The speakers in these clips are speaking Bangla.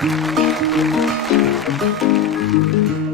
Thank you.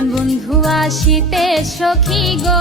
প্রাণ বন্ধু আসিতে সখী গো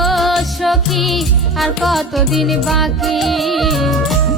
সখী আর কতদিন বাকি?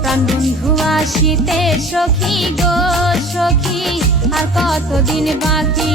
প্রাণ বন্ধু আসিতে সখী গো সখী আর কতদিন বাকি?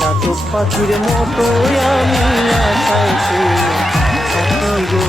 চাতক পাখির মতো আমি আশাইছি। গো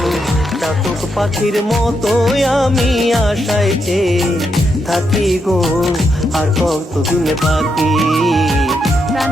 চাতক পাখির মতো আমি আশাইছে। থাকি গো আর কতদিন বাকি? প্রাণ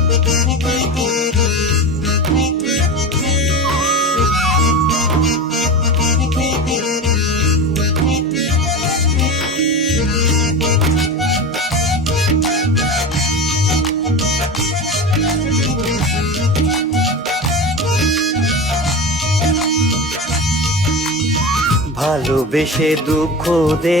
ভালোবেসে দুঃখ দে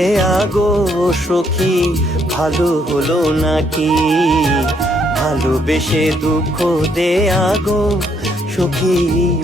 গো সখী, ভালো হলো নাকি? ভালোবেসে দুঃখ দে গো সখী,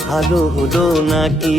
ভালো হলো নাকি?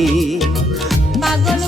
পাগল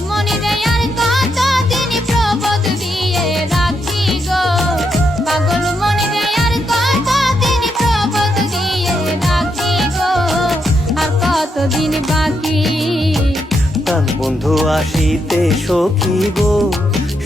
বন্ধু আসিতে সখিব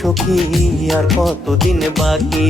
সখী আর কতদিন বাকি?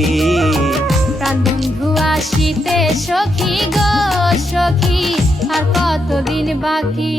বন্ধু আসিতে সখী গো সখী আর কতদিন বাকি?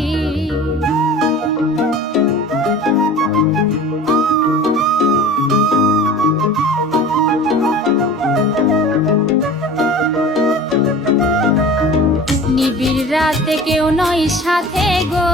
কেউ নয় সাথে গো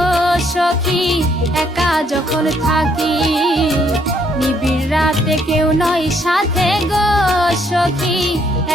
সখী, একা যখন থাকি, নিবিড় রাতে কেউ নয় সাথে গো সখী,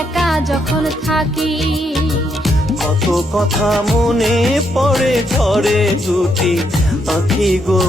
একা যখন থাকি। কত কথা মনে পড়ে ঝরে দুটি আখি গো,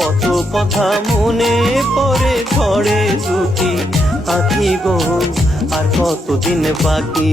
কত কথা মনে পড়ে ঝরে দুটি আখি গো, আর কতদিন বাকি?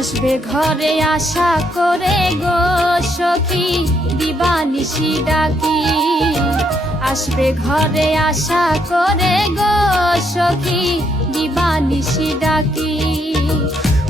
আসবে ঘরে আশা করে গো সখী, দিবানিশি ডাকি। আসবে ঘরে আশা করে গো সখী, দিবানিশি ডাকি।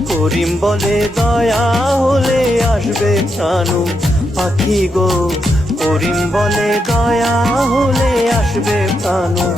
করিম বলে, দয়া হলে আসবে প্রাণু পাখি গো। করিম বলে, দয়া হলে আসবে প্রাণু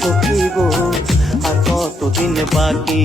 সখী গো। আর কতদিন বাকি?